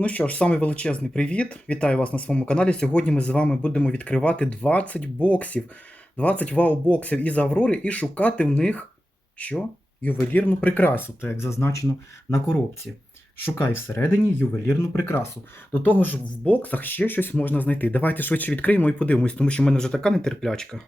Ну що ж, самий величезний привіт. Вітаю вас на своєму каналі. Сьогодні ми з вами будемо відкривати 20 боксів, 20 вау-боксів із Аврори і шукати в них що? Ювелірну прикрасу, так як зазначено на коробці. Шукай всередині ювелірну прикрасу. До того ж, в боксах ще щось можна знайти. Давайте швидше відкриємо і подивимось, тому що в мене вже така нетерплячка.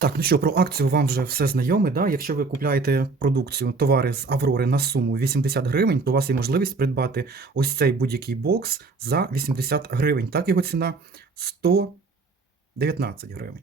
Так, ну що, про акцію вам вже все знайоме. Да? Якщо ви купляєте продукцію, товари з Аврори на суму 80 гривень, то у вас є можливість придбати ось цей будь-який бокс за 80 гривень. Так, його ціна 119 гривень.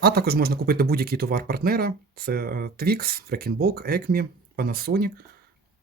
А також можна купити будь-який товар партнера: це е, Twix, Freckenbok, Acme, Panasonic.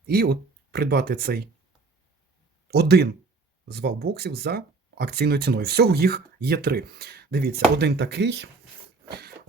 І от придбати цей один з вау-боксів за акційною ціною. Всього їх є три. Дивіться, один такий.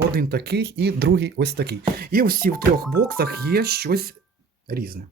Один такий і другий ось такий. І усі в трьох боксах є щось різне.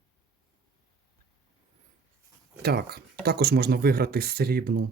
Так, також можна виграти срібну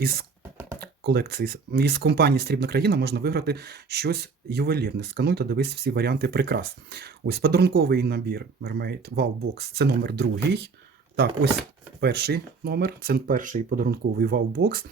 із колекції, із компанії Срібна країна можна виграти щось ювелірне. Скануй та дивись всі варіанти прикрас. Ось подарунковий набір Mermaid Wow Box це номер другий. Так, ось перший номер. Це перший подарунковий Wow Box.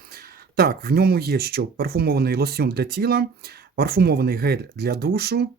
Так, в ньому є що? Парфумований лосьон для тіла, парфумований гель для душу.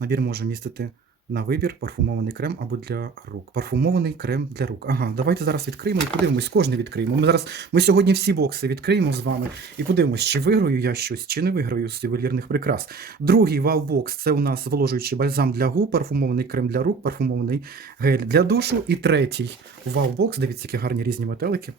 Набір може містити на вибір парфумований крем або для рук. Парфумований крем для рук. Ага, давайте зараз відкриємо і подивимось, кожний відкриємо. Ми зараз ми сьогодні всі бокси відкриємо з вами і подивимось, чи виграю я щось, чи не виграю з ювелірних прикрас. Другий вау-бокс це у нас зволожуючий бальзам для губ, парфумований крем для рук, парфумований гель для душу. І третій вау-бокс. Дивіться, які гарні різні метелики.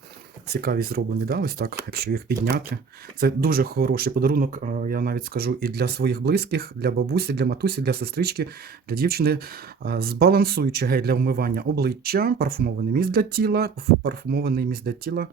Цікаві зроблені, да? ось так, якщо їх підняти. Це дуже хороший подарунок, е, я навіть скажу, і для своїх близьких, для бабусі, для матусі, для сестрички, для дівчини. Е, Збалансуючий гель для вмивання обличчя, парфумований міст для тіла, парфумований міст для тіла.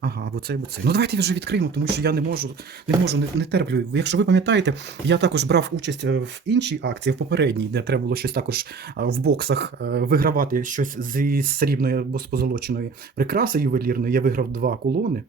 Ага, або цей, або цей. Ну давайте вже відкриємо, тому що я не можу, не можу, не, не терплю. Якщо ви пам'ятаєте, я також брав участь е, в іншій акції, в попередній, де треба було щось також е, в боксах вигравати щось зі срібної або з позолоченої прикраси ювелірної. Я виграв два кулони.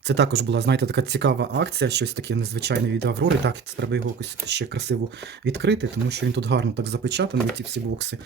Це також була, знаєте, така цікава акція, щось таке незвичайне від Аврори. Так, це треба його якось ще красиво відкрити, тому що він тут гарно так запечатаний, ці всі бокси.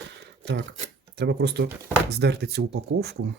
Так, треба просто здерти цю упаковку.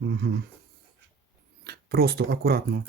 Угу. Просто акуратно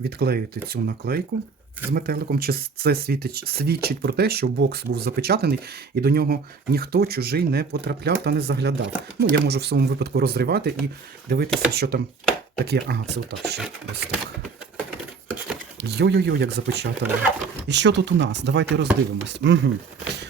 відклеїти цю наклейку з метеликом. Чи це світить, свідчить про те, що бокс був запечатаний і до нього ніхто чужий не потрапляв та не заглядав. Ну, я можу в своєму випадку розривати і дивитися, що там таке. Ага, це отак ще. Ось так. Йо-йо-йо, як запечатали. І що тут у нас? Давайте роздивимось. Угу.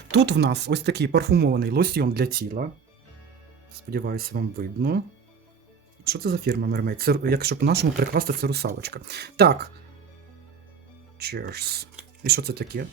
Тут в нас ось такий парфумований лосьйон для тіла. Сподіваюся, вам видно. Що це за фірма Mermaid? Це, якщо по-нашому перекласти, це русалочка. Так. Cheers. І що це таке?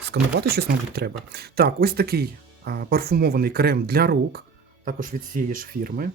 Сканувати щось, мабуть, треба. Так, ось такий а, парфумований крем для рук. Також від цієї ж фірми.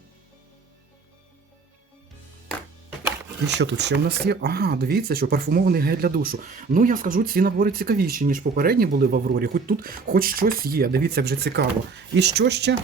І що тут ще в нас є? Ага, дивіться, що парфумований гель для душу. Ну, я скажу, ці набори цікавіші, ніж попередні були в Аврорі. Хоч тут хоч щось є. Дивіться, вже цікаво. І що ще?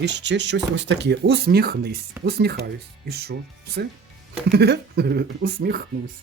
І ще щось ось таке. Усміхнись. Усміхаюсь. І що? Все? Усміхнусь.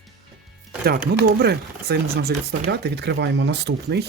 Так, ну добре. Це можна вже відставляти. Відкриваємо наступний.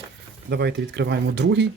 Давайте відкриваємо другий.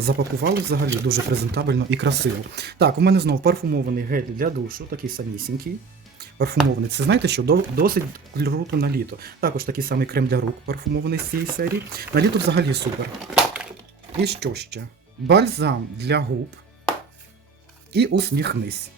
Запакували взагалі дуже презентабельно і красиво. Так, у мене знову парфумований гель для душу, такий самісінький. Парфумований. Це знаєте що? Досить круто на літо. Також такий самий крем для рук парфумований з цієї серії. На літо взагалі супер. І що ще? Бальзам для губ. І усміхнись.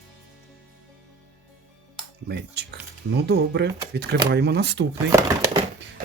Медчик. Ну добре, відкриваємо наступний.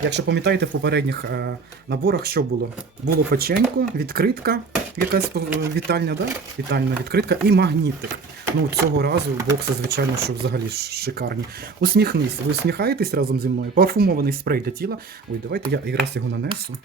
Якщо пам'ятаєте, в попередніх е, наборах що було? Було печенько, відкритка, якась вітальня, да? вітальна відкритка і магнітик. Ну, цього разу бокси, звичайно, що взагалі шикарні. Усміхнись, ви усміхаєтесь разом зі мною? Парфумований спрей для тіла. Ой, давайте я якраз його нанесу.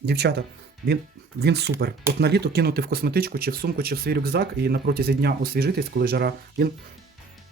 Дівчата, він, він супер. От на літо кинути в косметичку, чи в сумку, чи в свій рюкзак і на протязі дня освіжитись, коли жара. Він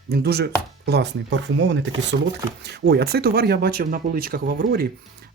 він дуже класний, парфумований, такий солодкий. Ой, а цей товар я бачив на поличках в Аврорі.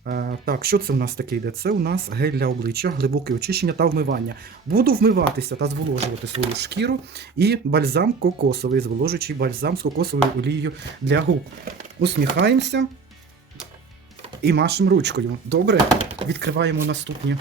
Е, так, що це в нас таке йде? Це у нас гель для обличчя, глибоке очищення та вмивання. Буду вмиватися та зволожувати свою шкіру. І бальзам кокосовий, зволожуючий бальзам з кокосовою олією для губ. Усміхаємося. і машемо ручкою. Добре? Відкриваємо наступні.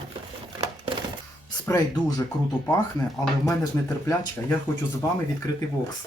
Спрей дуже круто пахне, але в мене ж нетерплячка. Я хочу з вами відкрити бокс.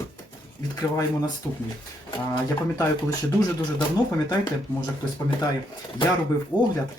Відкриваємо наступний. А, я пам'ятаю, коли ще дуже-дуже давно, пам'ятаєте, може хтось пам'ятає, я робив огляд,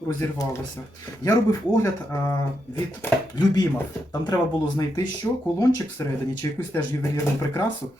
розірвалося. Я робив огляд а, від Любімов. Там треба було знайти що, кулончик всередині чи якусь теж ювелірну прикрасу.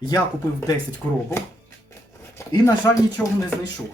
Я купив 10 коробок. І, на жаль, нічого не знайшов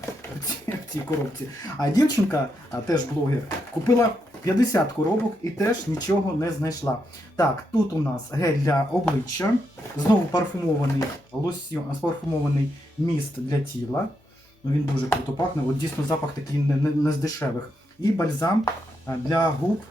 в цій коробці. А дівчинка, а, теж блогер, купила 50 коробок і теж нічого не знайшла. Так, тут у нас гель для обличчя, знову парфумований лосьйон, парфумований міст для тіла. Ну, він дуже круто пахне. От дійсно запах такий не, не, не з дешевих. І бальзам для губ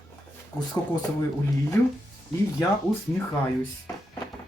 з кокосовою олією. І я усміхаюсь.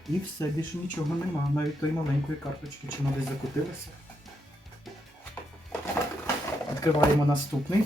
І все, більше нічого нема. Навіть тої маленької карточки, чи вона десь закотилася. Відкриваємо наступний.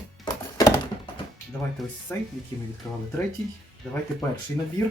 Давайте ось цей, який ми відкривали третій. Давайте перший набір.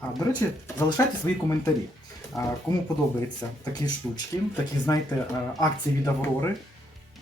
А, до речі, залишайте свої коментарі. А, кому подобаються такі штучки, такі, знаєте, е, акції від Аврори.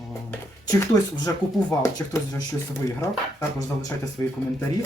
А, Чи хтось вже купував, чи хтось вже щось виграв, також залишайте свої коментарі.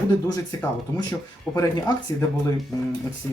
Буде дуже цікаво, тому що попередні акції, де були м, оці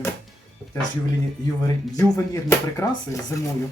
теж ювелірні, ювелі- ювелірні прикраси зимою,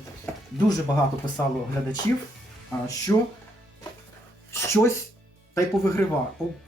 дуже багато писало глядачів, що щось та й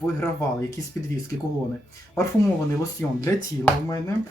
повигравали, якісь підвіски, колони. Парфумований лосьйон для тіла в мене.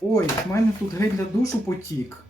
Ой, в мене тут гель для душу потік.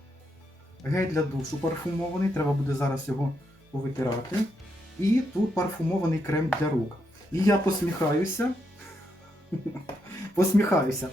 Гель для душу парфумований, треба буде зараз його повитирати. І тут парфумований крем для рук. І я посміхаюся. Посміхаюся.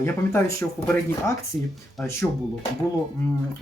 Я пам'ятаю, що в попередній акції що було? Було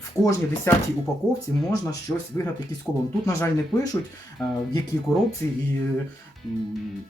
в кожній десятій упаковці можна щось виграти, якийсь колон. Тут, на жаль, не пишуть, в якій коробці і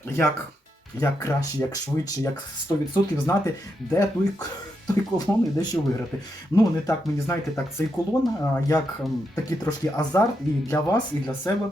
як, як краще, як швидше, як 100% знати, де той, той колон і де що виграти. Ну, не так мені знаєте, так цей колон, як такий трошки азарт і для вас, і для себе.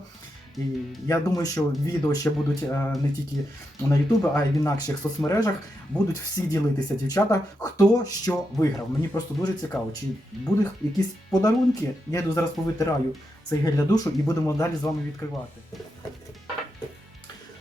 І я думаю, що відео ще будуть е, не тільки на Ютубі, а й в інакших соцмережах. Будуть всі ділитися, дівчата, хто що виграв. Мені просто дуже цікаво, чи будуть якісь подарунки. Я йду зараз повитираю цей гель для душу і будемо далі з вами відкривати.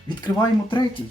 Відкриваємо третій.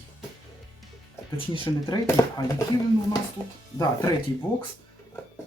Точніше, не третій, а який він у нас тут? Да, третій бокс.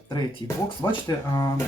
Третій бокс. Бачите,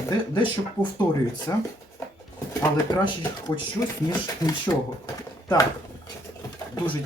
де, дещо повторюється. Але краще хоч щось, ніж нічого. Так. Дуже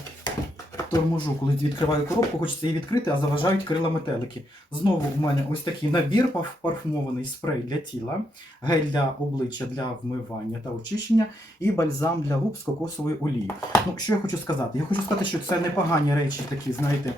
торможу, коли відкриваю коробку, хочеться її відкрити, а заважають крила метелики. Знову у мене ось такий набір парфумований спрей для тіла, гель для обличчя для вмивання та очищення і бальзам для губ з кокосовою олією. Ну, що я хочу сказати? Я хочу сказати, що це непогані речі, такі, знаєте,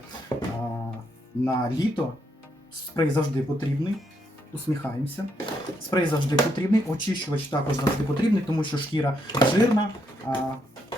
на літо. Спрей завжди потрібний. Усміхаємося. Спрей завжди потрібний, очищувач також завжди потрібний, тому що шкіра жирна,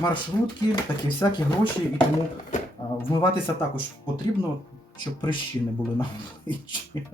маршрутки, такі всякі гроші, і тому а, вмиватися також потрібно, щоб прищі не були на обличчі.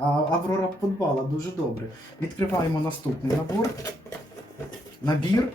А Аврора подбала дуже добре. Відкриваємо наступний набор. Набір.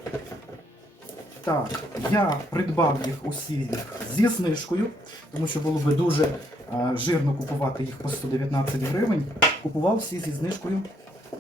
Так, я придбав їх усі зі знижкою, тому що було би дуже а, жирно купувати їх по 119 гривень. Купував всі зі знижкою.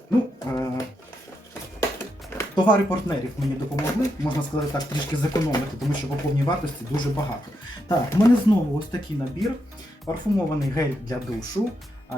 Ну, е, товари партнерів мені допомогли, можна сказати так, трішки зекономити, тому що по повній вартості дуже багато. Так, в мене знову ось такий набір: парфумований гель для душу,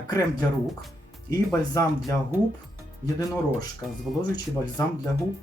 крем для рук і бальзам для губ єдинорожка, зволожуючий бальзам для губ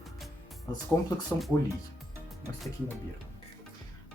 з комплексом олій. Ось такий набір.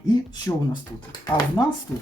І що у нас тут? А в нас тут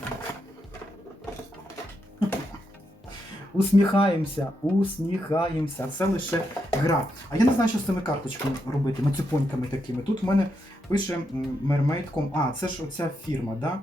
усміхаємося, усміхаємося. Це лише гра. А я не знаю, що з цими карточками робити, мацюпоньками такими. Тут в мене пише м, Mermaid.com. А, це ж оця фірма, да?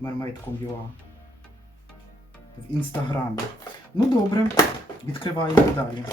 Mermaid.com.ua. В інстаграмі. Ну добре, відкриваємо далі.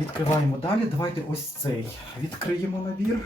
Відкриваємо далі. Давайте ось цей. Відкриємо набір.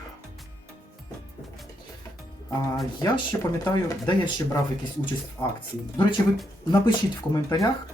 А, я ще пам'ятаю, де я ще брав якусь участь в акції. До речі, ви напишіть в коментарях,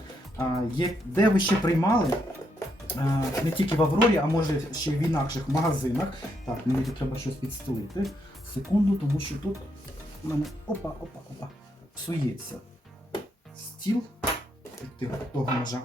де ви ще приймали. Не тільки в Аврорі, а може ще в інакших магазинах. Так, мені тут треба щось підстелити. Секунду, тому що тут у мене опа, опа, опа. Псується стіл. того ножа.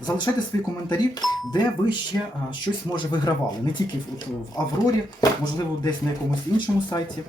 Залишайте свої коментарі, де ви ще щось може вигравали. Не тільки в Аврорі, можливо, десь на якомусь іншому сайті.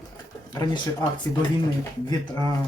Раніше акцій до війни від а,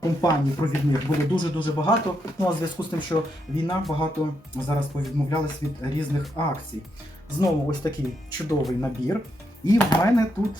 компаній провідних було дуже-дуже багато. Ну а в зв'язку з тим, що війна багато зараз повідмовлялись від різних акцій. Знову ось такий чудовий набір. І в мене тут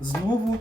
знову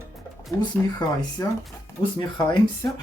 усміхайся, усміхаємося.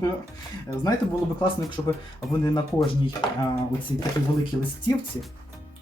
Знаєте, було б класно, якщо б вони на кожній а, оцій такій великій листівці,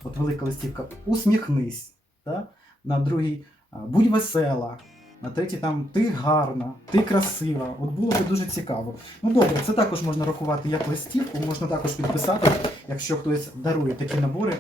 от велика листівка, усміхнись. Да? На другій будь весела. На третій там ти гарна, ти красива. От було б дуже цікаво. Ну добре, це також можна рахувати як листівку, можна також підписати, якщо хтось дарує такі набори.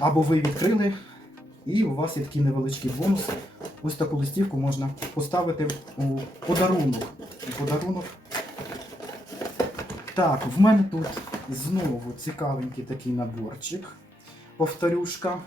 Або ви відкрили, і у вас є такий невеличкий бонус. Ось таку листівку можна поставити у подарунок. У подарунок. Так, в мене тут знову цікавенький такий наборчик. Повторюшка.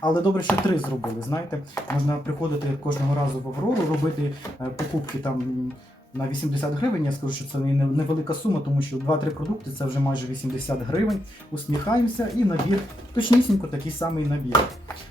Але добре, що три зробили. Знаєте, можна приходити кожного разу в Аврору, робити е, покупки там на 80 гривень. Я скажу, що це невелика сума, тому що 2-3 продукти це вже майже 80 гривень. Усміхаємося і набір, точнісінько такий самий набір.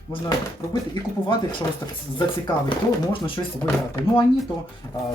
Можна робити і купувати, якщо вас так зацікавить, то можна щось виграти. Ну а ні, то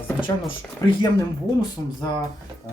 звичайно ж приємним бонусом за а,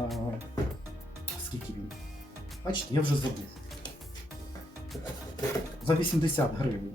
скільки він? Бачите, я вже забув. За 80 гривень.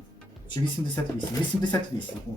Чи 88? 88. О.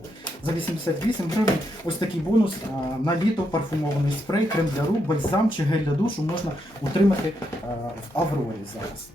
За 88 гривень ось такий бонус на літо парфумований спрей, крем для рук, бальзам чи гель для душу можна отримати а, в Аврорі зараз.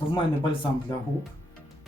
В мене бальзам для губ,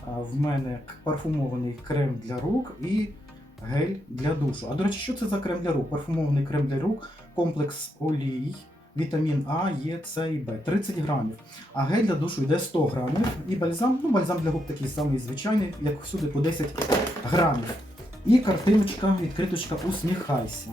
в мене парфумований крем для рук і гель для душу. А до речі, що це за крем для рук? Парфумований крем для рук, комплекс олій, вітамін А, Е, С і Б. 30 грамів. А гель для душу йде 100 грамів. І бальзам, ну бальзам для губ такий самий звичайний, як всюди по 10 грамів. І картиночка, відкриточка усміхайся.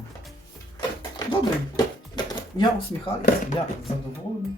Добре. Я усміхаюся, я задоволений.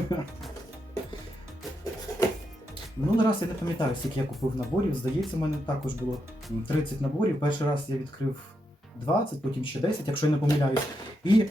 Минулий раз я не пам'ятаю, скільки я купив наборів. Здається, в мене також було 30 наборів. Перший раз я відкрив 20, потім ще 10, якщо я не помиляюсь. І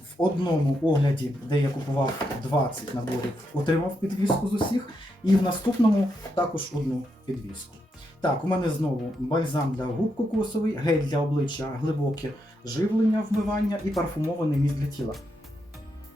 в одному огляді, де я купував 20 наборів, отримав підвіску з усіх, і в наступному також одну підвіску. Так, у мене знову бальзам для губ кокосовий, гель для обличчя, глибоке живлення, вмивання і парфумований міст для тіла.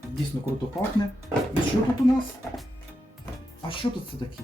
Дійсно круто пахне. І що тут у нас? А що тут це таке?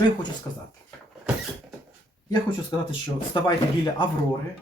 Що я хочу сказати? Я хочу сказати, що ставайте біля Аврори.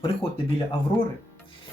Приходьте біля Аврори.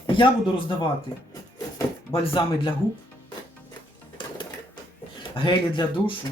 І я буду роздавати бальзами для губ, гелі для душу,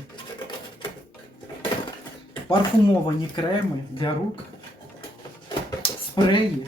парфумовані креми для рук, спреї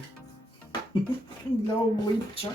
для обличчя,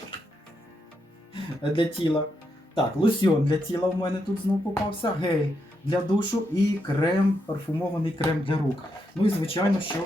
для тіла. Так, лосьон для тіла в мене тут знову попався, гель для душу і крем, парфумований крем для рук. Ну і звичайно, що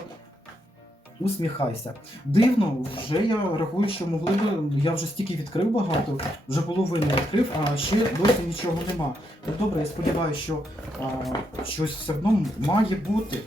усміхайся. Дивно, вже я рахую, що могли би. Я вже стільки відкрив багато, вже половину відкрив, а ще досі нічого нема. Ну добре, я сподіваюся, що а, щось все одно має бути.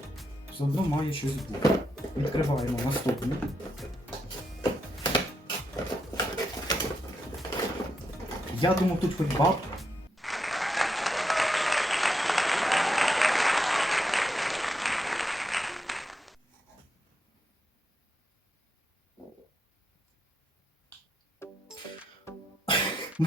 Все одно має щось бути. Відкриваємо наступне. Я думав, тут хоч баб.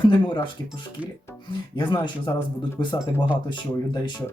Мене мурашки по шкірі. Я знаю, що зараз будуть писати багато що людей, що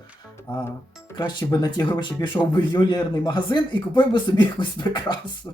а, краще би на ті гроші пішов би в ювелірний магазин і купив би собі якусь прикрасу.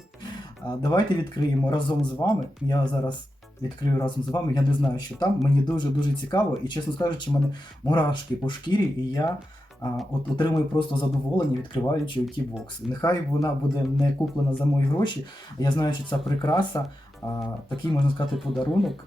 А, давайте відкриємо разом з вами. Я зараз відкрию разом з вами. Я не знаю, що там. Мені дуже-дуже цікаво, і чесно кажучи, в мене мурашки по шкірі, і я а, от, отримую просто задоволення, відкриваючи ті бокси. Нехай вона буде не куплена за мої гроші. Я знаю, що ця прикраса, а, такий можна сказати, подарунок,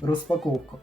розпаковка.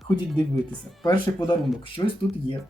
Ходіть дивитися. Перший подарунок, щось тут є.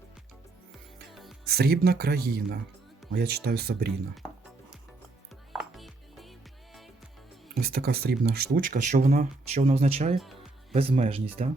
Срібна країна. А я читаю Сабріна. Ось така срібна штучка. Що вона, що вона означає? Безмежність? Да?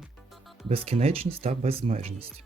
безкінечність та безмежність.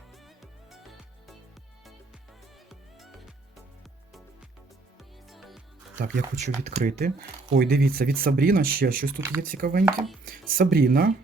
Так, я хочу відкрити. Ой, дивіться, від Сабріна ще щось тут є цікавеньке. Сабріна.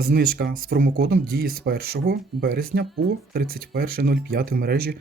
Знижка з промокодом діє з 1 березня по 31.05 в мережі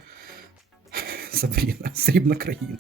Сабріна, срібна країна.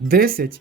10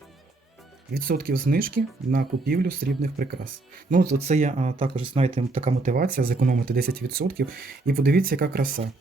відсотків знижки на купівлю срібних прикрас. Ну, от це є а, також, знаєте, така мотивація зекономити 10%. І подивіться, яка краса.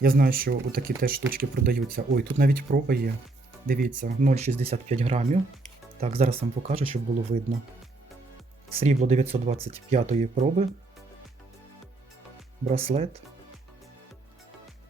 Я знаю, що такі теж штучки продаються. Ой, тут навіть проба є. Дивіться, 0,65 грамів. Так, зараз вам покажу, щоб було видно. Срібло 925-ї проби. Браслет.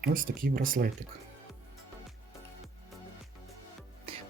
Ось такий браслетик.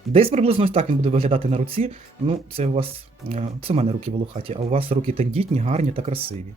Десь приблизно ось так він буде виглядати на руці. Ну, це у вас. е, Це в мене руки волохаті, а у вас руки тендітні, гарні та красиві.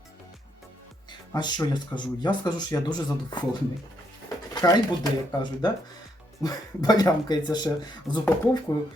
А що я скажу? Я скажу, що я дуже задоволений. Хай буде, як кажуть, да? Балямкається ще з упаковкою.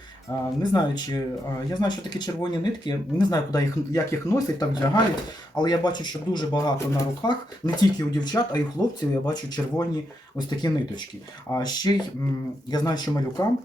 Не знаю, чи. я знаю, що такі червоні нитки, не знаю, куди їх, як їх носять, там вдягають, але я бачу, що дуже багато на руках, не тільки у дівчат, а й у хлопців я бачу червоні ось такі ниточки. А ще й я знаю, що малюкам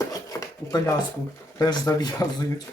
у коляску теж зав'язують.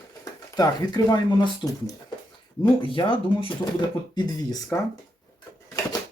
Так, відкриваємо наступний. Ну, я думаю, що тут буде підвіска.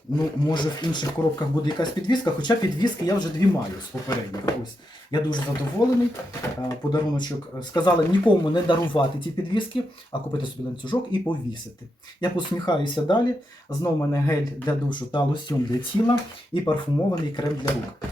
Ну, може, в інших коробках буде якась підвіска, хоча підвіски я вже дві маю з попередніх. Ось. Я дуже задоволений. Е, Подаруночок е, сказали нікому не дарувати ці підвіски, а купити собі ланцюжок і повісити. Я посміхаюся далі. Знову в мене гель для душу та лосьон для тіла і парфумований крем для рук.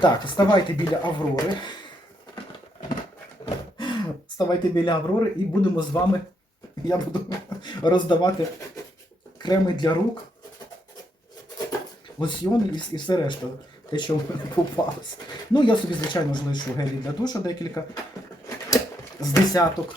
Так, ставайте біля Аврори. Ставайте біля Аврори і будемо з вами. Я буду роздавати креми для рук, лосьйони і, і все решта. Те, що в мене попалось. Ну, я собі, звичайно ж, лишу гелі для душу декілька з десяток.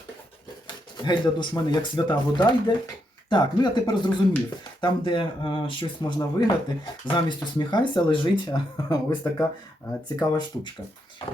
Гель для душ в мене як свята вода йде. Так, ну я тепер зрозумів. Там, де е, щось можна виграти, замість усміхайся, лежить ось така е, цікава штучка.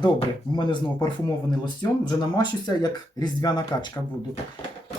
Добре, в мене знову парфумований лосьон, вже намащуся, як різдвяна качка буду.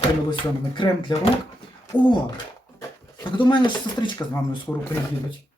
Тими лосьонами. Крем для рук. О! Так до мене ж сестричка з мамою скоро приїдуть.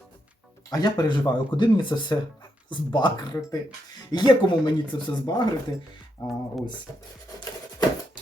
А я переживаю, куди мені це все збагрити. Є кому мені це все збагрити. А, ось.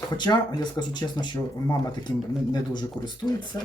Хоча, я скажу чесно, що мама таким не, дуже користується.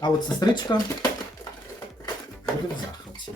А от сестричка буде в захваті.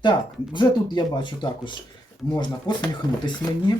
Так, вже тут я бачу також можна посміхнутись мені.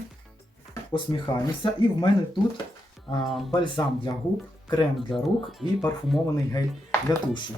Посміхаємося. І в мене тут а, бальзам для губ, крем для рук і парфумований гель для душу.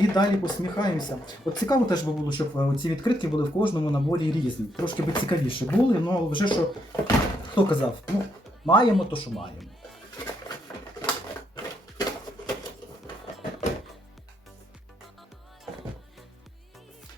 І далі посміхаємося. От цікаво теж би було, щоб е, ці відкритки були в кожному наборі різні. Трошки би цікавіше були, ну але вже що хто казав, ну, маємо, то що маємо.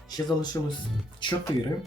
Ще залишилось 4.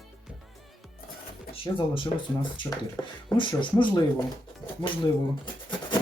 Ще залишилось у нас 4. Ну що ж, можливо, можливо,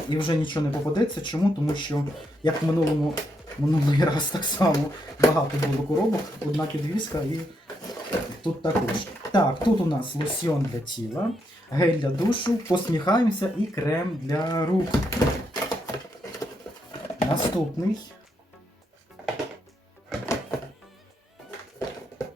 і вже нічого не попадеться. Чому? Тому що, як в минулому, минулий раз так само багато було коробок, одна підвіска і тут також. Так, тут у нас лосьон для тіла, гель для душу, посміхаємося і крем для рук. Наступний.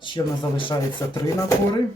Ще в нас залишається три набори.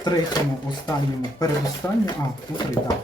В третьому, останньому, передостанньому, а, у три, так.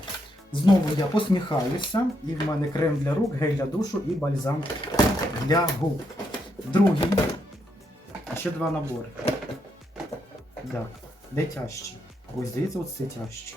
Знову я посміхаюся, і в мене крем для рук, гель для душу і бальзам для губ. Другий. Ще два набори. Так, де тяжче? Ось, здається, оце тяжче.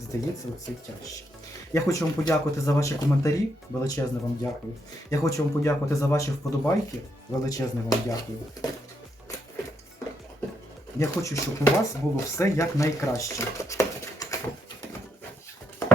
Здається, оце тяжче. Я хочу вам подякувати за ваші коментарі. Величезне вам дякую. Я хочу вам подякувати за ваші вподобайки. Величезне вам дякую. Я хочу, щоб у вас було все як найкраще.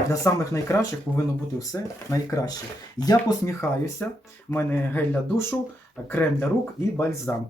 Для самих найкращих повинно бути все найкраще. Я посміхаюся. У мене гель для душу, крем для рук і бальзам.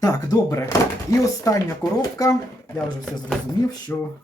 Так, добре. І остання коробка. Я вже все зрозумів, що.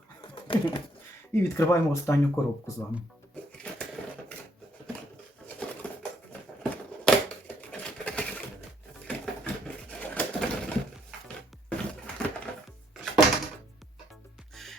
І відкриваємо останню коробку з вами.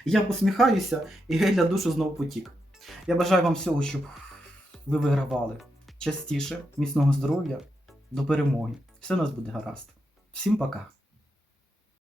Я посміхаюся, і гель для душу знов потік. Я бажаю вам всього, щоб ви вигравали частіше, міцного здоров'я, до перемоги. Все у нас буде гаразд. Всім пока!